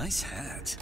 Nice hat.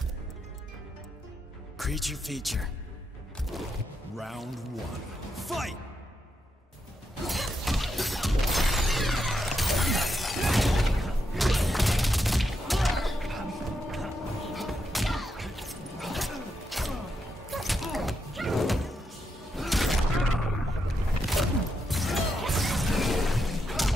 Creature feature. Round one. Fight!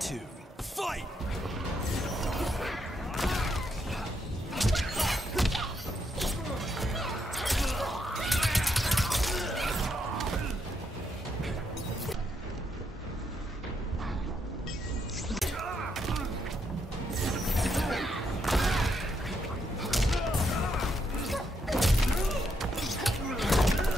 Two. Fight!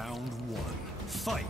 Round one. Fight!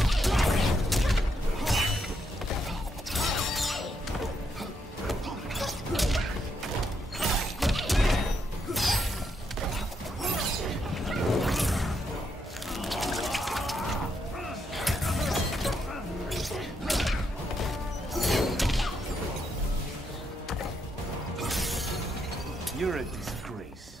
You're a disgrace.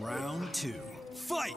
Round two. Fight!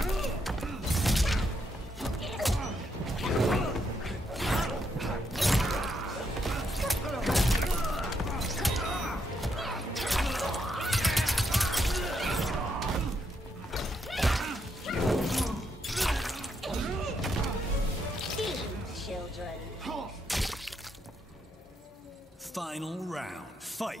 Final round. Fight!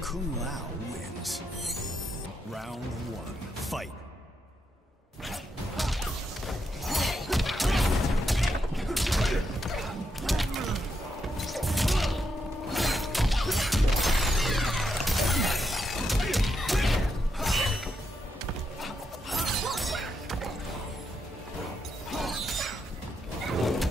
Kung Lao wins. Round one. Fight!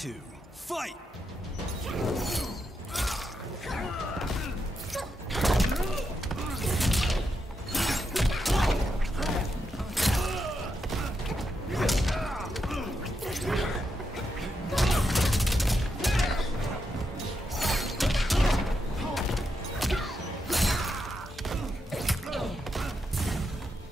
Two. Fight!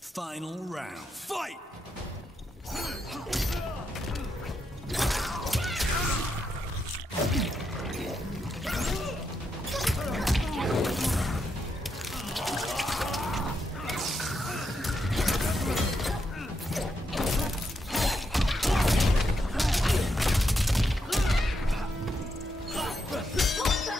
Final round. Fight!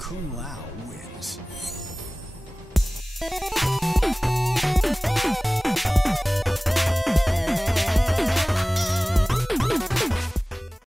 Kung Lao wins.